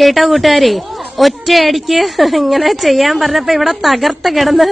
കേട്ടോ കൂട്ടുകാരെ? ഒറ്റയടിക്ക് ഇങ്ങനെ ചെയ്യാൻ പറഞ്ഞപ്പോ ഇവിടെ തകർത്ത് കിടന്ന്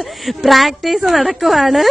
പ്രാക്ടീസ് നടക്കുവാണ്.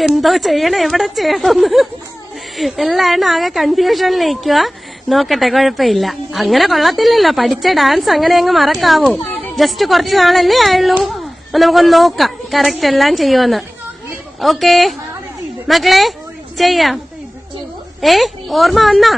എന്തോ ചെയ്യണം എവിടെ ചെയ്യണം എല്ലാവരും ആകെ കൺഫ്യൂഷനിൽ നിൽക്കുക നോക്കട്ടെ കുഴപ്പമില്ല. അങ്ങനെ കൊള്ളത്തില്ലല്ലോ. പഠിച്ച ഡാൻസ് അങ്ങനെ അങ്ങ് മറക്കാവോ. ജസ്റ്റ് കുറച്ച് നാളല്ലേ ആയുള്ളൂ. നമുക്കൊന്ന് നോക്കാം. കറക്റ്റ് എല്ലാം ചെയ്യുമെന്ന് ഓക്കേ മക്കളെ ചെയ്യാം. ഏ ഓർമ്മ വന്നാ?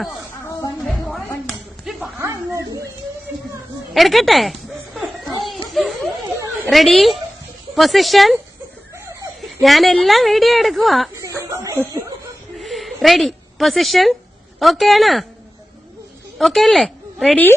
എടുക്കട്ടെ? റെഡി പൊസിഷൻ ഞാൻ എല്ലാം വീഡിയോ എടുക്കുക റെഡി പൊസിഷൻ ഓക്കെ ആണോ? ഓക്കെ അല്ലേ? റെഡി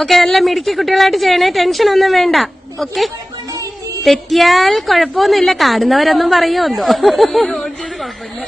ഓക്കെ നല്ല മിടുക്കി കുട്ടികളായിട്ട് ചെയ്യണേ. ടെൻഷൻ ഒന്നും വേണ്ട. ഓക്കെ തെറ്റിയാൽ കുഴപ്പമൊന്നുമില്ല. കാണുന്നവരൊന്നും പറയോ എന്തോ?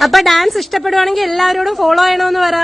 അപ്പൊ ഡാൻസ് ഇഷ്ടപ്പെടുവാണെങ്കിൽ എല്ലാവരോടും ഫോളോ ചെയ്യണമെന്ന് പറ.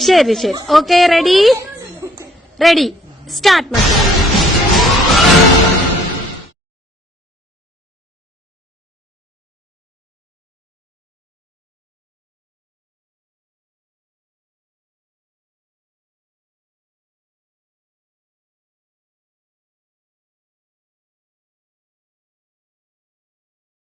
ശരി ശരി. ഓക്കെ റെഡി റെഡി സ്റ്റാർട്ട് മക്കളെ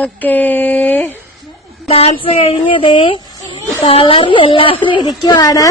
ഓക്കേ. ഡാൻസ് കഴിഞ്ഞ് ദേ കളറിന് എല്ലാവരും ഇരിക്കുവാണ്.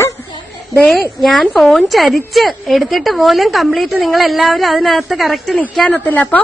ദേ ഞാൻ ഫോൺ ചരിച്ച് എടുത്തിട്ട് പോലും കംപ്ലീറ്റ് നിങ്ങൾ എല്ലാവരും അതിനകത്ത് കറക്റ്റ് നിൽക്കാനൊത്തില്ല അപ്പൊ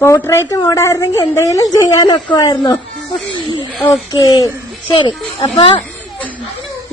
പോർട്രേറ്റ് മോഡായിരുന്നെങ്കിൽ എന്തെങ്കിലും ചെയ്യാനൊക്കുമായിരുന്നു ഓക്കെ. ശരി. അപ്പൊ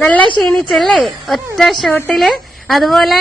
നല്ല ക്ഷീണിച്ചല്ലേ? ഒറ്റ ഷോട്ടിൽ അതുപോലെ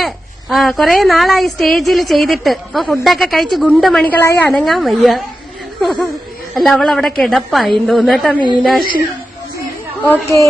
കുറെ നാളായി സ്റ്റേജിൽ ചെയ്തിട്ട്. അപ്പൊ ഫുഡൊക്കെ കഴിച്ച് ഗുണ്ടുമണികളായി അനങ്ങാൻ വയ്യ. അല്ല അവൾ അവിടെ കിടപ്പായി തോന്നേട്ടാ മീനാക്ഷി. ഓക്കെ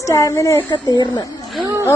സ്റ്റാമിന ഒക്കെ തീർന്നു.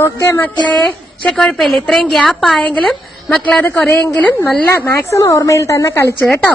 ഓക്കെ മക്കളെ. പക്ഷെ കുഴപ്പമില്ല. ഇത്രയും ഗ്യാപ്പ് ആയെങ്കിലും മക്കളെ അത് കുറെയെങ്കിലും നല്ല മാക്സിമം ഓർമ്മയിൽ തന്നെ കളിച്ചു കേട്ടോ.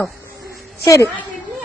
ശരി.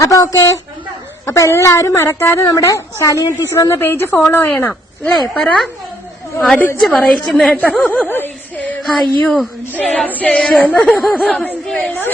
അപ്പൊ ഓക്കെ അപ്പൊ എല്ലാരും മറക്കാതെ നമ്മുടെ ശാലിനി ടീച്ചർ എന്ന പേജ് ഫോളോ ചെയ്യണം. അല്ലേ പറ? അടിച്ചു പറയിക്കുന്ന കേട്ടോ. അയ്യോ.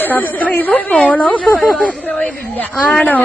സബ്സ്ക്രൈബ് ഫോളോ ആണോ?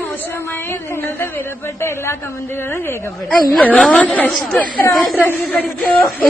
മോശമായ നിങ്ങളുടെ വിലപ്പെട്ട എല്ലാ കമന്റുകളും രേഖപ്പെടുത്തും അയ്യോ കഷ്ടം.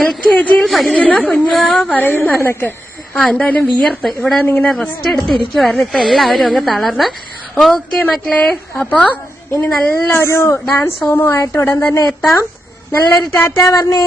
എൽ കെ ജിയിൽ പഠിക്കുന്ന കുഞ്ഞുമാവ പറയുന്ന കണക്ക്. ആ എന്തായാലും വിയർത്ത്. ഇവിടെ നിന്ന് ഇങ്ങനെ റെസ്റ്റ് എടുത്തിരിക്കുവായിരുന്നു. ഇപ്പൊ എല്ലാവരും അങ്ങ് തളർന്ന്. ഓക്കെ മക്കളെ. അപ്പോ ഇനി നല്ലൊരു ഡാൻസ് ഫോമുമായിട്ട് ഉടൻ തന്നെ എത്താം. നല്ലൊരു ടാറ്റ പറഞ്ഞേ.